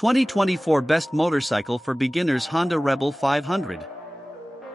2024 Best Motorcycle for Beginners Honda Rebel 500.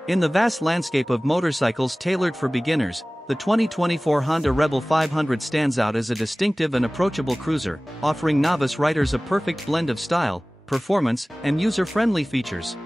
In the vast landscape of motorcycles tailored for beginners, the 2024 Honda Rebel 500 stands out as a distinctive and approachable cruiser, offering novice riders a perfect blend of style, performance, and user-friendly features.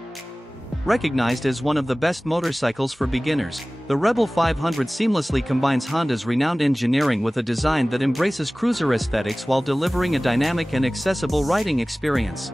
Recognized as one of the best motorcycles for beginners, the Rebel 500 seamlessly combines Honda's renowned engineering with a design that embraces cruiser aesthetics while delivering a dynamic and accessible riding experience.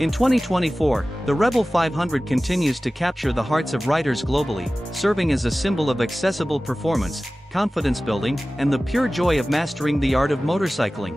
In 2024, the Rebel 500 continues to capture the hearts of riders globally, serving as a symbol of accessible performance, confidence building, and the pure joy of mastering the art of motorcycling.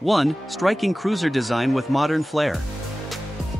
1. Striking cruiser design with modern flair.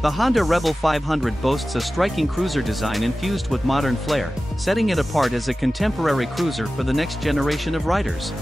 The Honda Rebel 500 boasts a striking cruiser design infused with modern flair, setting it apart as a contemporary cruiser for the next generation of riders.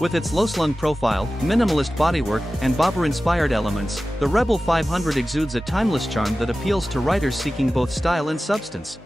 With its low-slung profile, minimalist bodywork, and bobber-inspired elements, the Rebel 500 exudes a timeless charm that appeals to riders seeking both style and substance.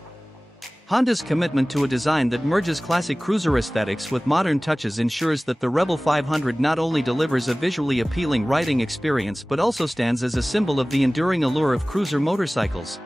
Honda's commitment to a design that merges classic cruiser aesthetics with modern touches ensures that the Rebel 500 not only delivers a visually appealing riding experience but also stands as a symbol of the enduring allure of cruiser motorcycles.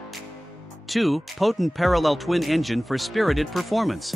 2. Potent parallel twin engine for spirited performance.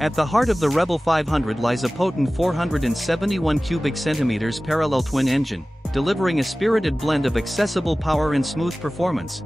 At the heart of the Rebel 500 lies a potent 471 cubic centimeters parallel twin engine, delivering a spirited blend of accessible power and smooth performance.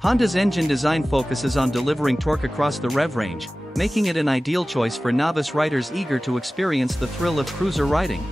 Honda's engine design focuses on delivering torque across the rev range, making it an ideal choice for novice riders eager to experience the thrill of cruiser riding.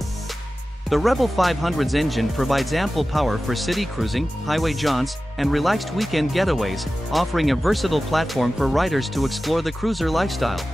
The Rebel 500's engine provides ample power for city cruising, highway jaunts, and relaxed weekend getaways, offering a versatile platform for riders to explore the cruiser lifestyle.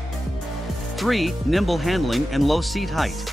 3. Nimble handling and low seat height.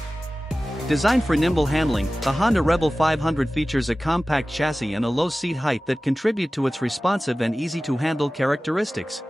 Designed for nimble handling, the Honda Rebel 500 features a compact chassis and a low seat height that contribute to its responsive and easy-to-handle characteristics.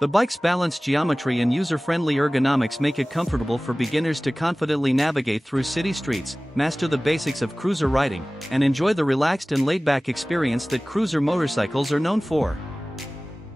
The bike's balanced geometry and user-friendly ergonomics make it comfortable for beginners to confidently navigate through city streets, master the basics of cruiser riding, and enjoy the relaxed and laid-back experience that cruiser motorcycles are known for.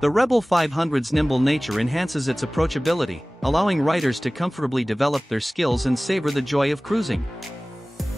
The Rebel 500's nimble nature enhances its approachability, allowing riders to comfortably develop their skills and savor the joy of cruising.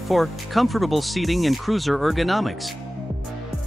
4. Comfortable seating and cruiser ergonomics.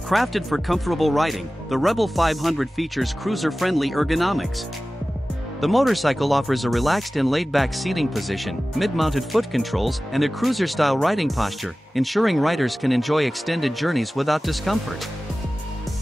Crafted for comfortable riding, the Rebel 500 features cruiser-friendly ergonomics. The motorcycle offers a relaxed and laid-back seating position, mid-mounted foot controls, and a cruiser-style riding posture, ensuring riders can enjoy extended journeys without discomfort.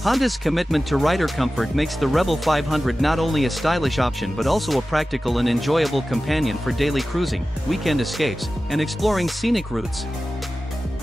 Honda's commitment to rider comfort makes the Rebel 500 not only a stylish option but also a practical and enjoyable companion for daily cruising, weekend escapes, and exploring scenic routes.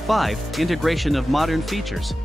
5. Integration of modern features.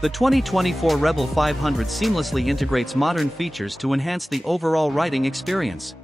The 2024 Rebel 500 seamlessly integrates modern features to enhance the overall riding experience.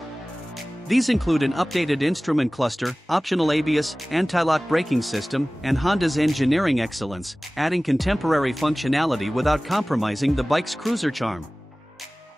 These include an updated instrument cluster, optional ABS, anti-lock braking system, and Honda's engineering excellence, adding contemporary functionality without compromising the bike's cruiser charm.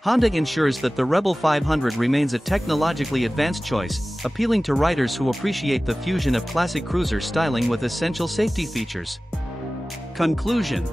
Honda ensures that the Rebel 500 remains a technologically advanced choice, appealing to riders who appreciate the fusion of classic cruiser styling with essential safety features. Conclusion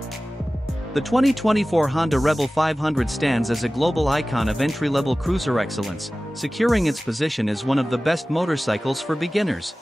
the 2024 Honda Rebel 500 stands as a global icon of entry-level cruiser excellence, securing its position as one of the best motorcycles for beginners.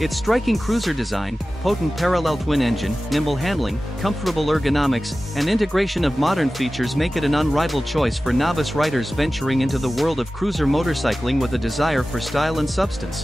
Its striking cruiser design, potent parallel twin engine, nimble handling, comfortable ergonomics, and integration of modern features make it an unrivaled choice for novice riders venturing into the world of cruiser motorcycling with a desire for style and substance.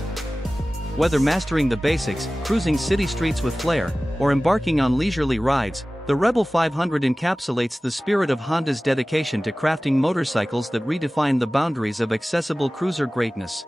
Whether mastering the basics, cruising city streets with flair, or embarking on leisurely rides, the Rebel 500 encapsulates the spirit of Honda's dedication to crafting motorcycles that redefine the boundaries of accessible cruiser greatness.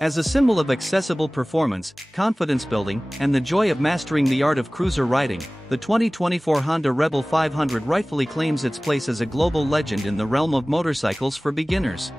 As a symbol of accessible performance, confidence building, and the joy of mastering the art of cruiser riding, the 2024 Honda Rebel 500 rightfully claims its place as a global legend in the realm of motorcycles for beginners.